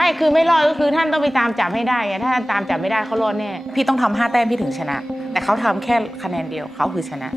ไม่คือไม่รอดก็คือท่านต้องไปตามจับให้ได้ไงถ้าท่านตามจับไม่ได้เขารอดแน่พี่ต้องทำห้าแต้มพี่ถึงชนะ แต่เขาทำแค่คะแนนเดียวเขาคือชนะ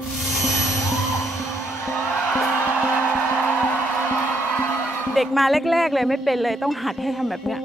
เด็กมาแรก ๆ เลยไม่เป็นเลยต้องหัดให้ทำแบบเนี้ย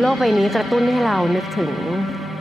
โลกใบนี้กระตุ้นให้เรานึกถึง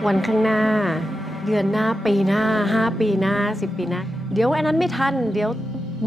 วันข้างหน้า เดือนหน้าปีหน้า 5 ปีหน้า 10 ปีหน้า เดี๋ยวอันนั้นไม่ทัน เดี๋ยว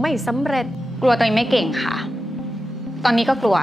ไม่สำเร็จ กลัวตัวเองไม่เก่งค่ะ ตอนนี้ก็กลัว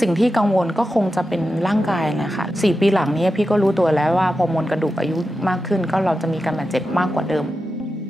สิ่งที่กังวลก็คงจะเป็นร่างกายนะคะสี่ปีหลังนี้พี่ก็รู้ตัวแล้วว่าพอมวลกระดูกอายุมากขึ้น ก็เราจะมีการบาดเจ็บมากกว่าเดิม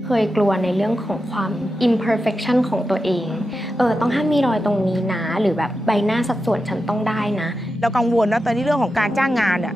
เคยกลัวในเรื่องของความ imperfection ของตัวเอง เออต้องห้ามมีรอยตรงนี้นะ หรือแบบใบหน้าสัดส่วนฉันต้องได้นะ เรากังวลนะตอนนี้เรื่องของการจ้างงานอะ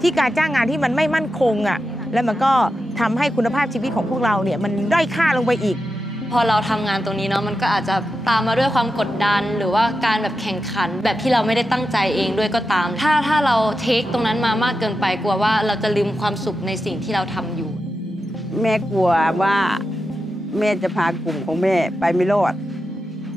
ที่การจ้างงานที่มันไม่มั่นคงอะแล้วมันก็ทำให้คุณภาพชีวิตของพวกเราเนี่ยมันด้อยค่าลงไปอีก พอเราทำงานตรงนี้เนาะมันก็อาจจะตามมาด้วยความกดดัน หรือว่าการแบบแข่งขันแบบที่เราไม่ได้ตั้งใจเองด้วยก็ตาม ถ้าถ้าเราเทคตรงนั้นมามากเกินไปกลัวว่าเราจะลืมความสุขในสิ่งที่เราทำอยู่ แม่กลัวว่าแม่จะพากลุ่มของแม่ไปไม่รอด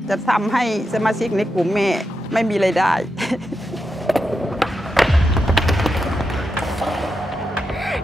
จะทำให้สมาชิกในกลุ่มแม่ไม่มีไรายได้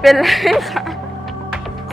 เป็นไรค่ะ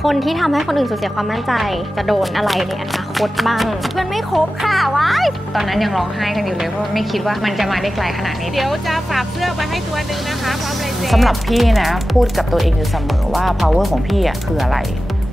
คนที่ทำให้คนอื่นสูญเสียความมั่นใจ จะโดนอะไรในอนาคตบ้างเพื่อนไม่คบค่ะว้ายตอนนั้นยังร้องไห้กันอยู่เลยเพราะว่าไม่คิดว่ามันจะมาได้ไกลขนาดนี้ เดี๋ยวจะฝากเสื้อไปให้ตัวหนึ่งนะคะพร้อมลายเซ็นสำหรับพี่นะ พูดกับตัวเองอยู่เสมอว่า power ของพี่อะคืออะไร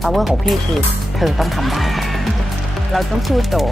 power ของพี่คือเธอต้องทำได้เราต้องสู้โตอ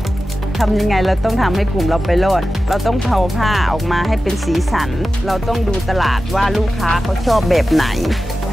ทำยังไงเราต้องทำให้กลุ่มเราไปรอด เราต้องเผาผ้าออกมาให้เป็นสีสัน เราต้องดูตลาดว่าลูกค้าเขาชอบแบบไหน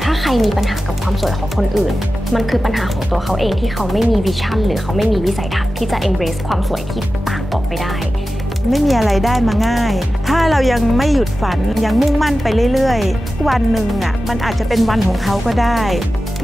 ถ้าใครมีปัญหากับความสวยของคนอื่น มันคือปัญหาของตัวเขาเองที่เขาไม่มีวิชั่น หรือเขาไม่มีวิสัยทัศน์ที่จะ embrace ความสวยที่ต่างออกไปได้ ไม่มีอะไรได้มาง่าย ถ้าเรายังไม่หยุดฝันยังมุ่งมั่นไปเรื่อยๆ วันหนึ่งอะมันอาจจะเป็นวันของเขาก็ได้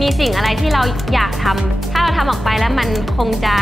มีสิ่งอะไรที่เราอยากทำถ้าเราทำออกไปแล้วมันคงจะ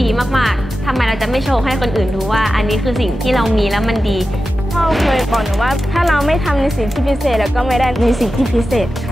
ดีมากๆทำไมเราจะไม่โชว์ให้คนอื่นดูว่า อันนี้คือสิ่งที่เรามีแล้วมันดีพ่อเคยบอกหนูว่าถ้าเราไม่ทำในสิ่งที่พิเศษ แล้วก็ไม่ได้ในสิ่งที่พิเศษค่ะ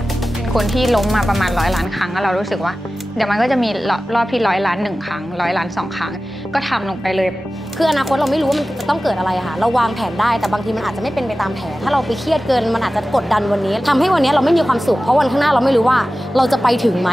เป็น คนที่ล้มมาประมาณร้อยล้านครั้งแล้วเรารู้สึกว่าเดี๋ยวมันก็จะมีรอบรอบที่ร้อยล้านหนึ่งครั้งร้อยล้านสองครั้ง ก็ทำลงไปเลย คืออนาคตเราไม่รู้ว่ามันจะต้องเกิดอะไรอะค่ะเราวางแผนได้แต่บางทีมันอาจจะไม่เป็นไปตามแผนถ้าเราไปเครียดเกินมันอาจจะกดดันวันนี้ทำให้วันนี้เราไม่มีความสุขเพราะวันข้างหน้าเราไม่รู้ว่าเราจะไปถึงไหม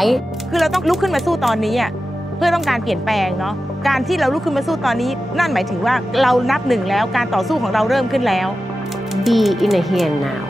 คือเราต้องลุกขึ้นมาสู้ตอนนี้อะเพื่อต้องการเปลี่ยนแปลงเนาะการที่เราลุกขึ้นมาสู้ตอนนี้ นั่นหมายถึงว่าเรานับหนึ่งแล้วการต่อสู้ของเราเริ่มขึ้นแล้ว be in the here and now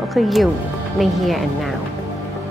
ก็คืออยู่ ใน here and now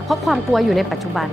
เพราะความกลัวอยู่ในปัจจุบัน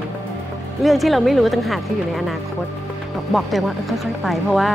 เรื่องที่เราไม่รู้ต่างหากคืออยู่ในอนาคต บอกบอกตัวเองว่าเออค่อยๆไป เพราะว่า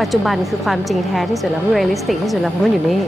ปัจจุบันคือความจริงแท้ที่สุดแล้ว realistic ที่สุดแล้วเพราะมันอยู่นี่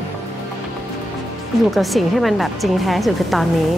อยู่กับสิ่งที่มันแบบจริงแท้ที่สุดคือตอนนี้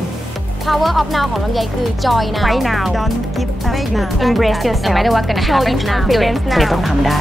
power of now ของลำไยคือ joy now ไว้นาว Don't give up now embrace แต่ yourself ไม่ได้ว่ากันนะ show คะ your confidence เธอ now ต้องทำได้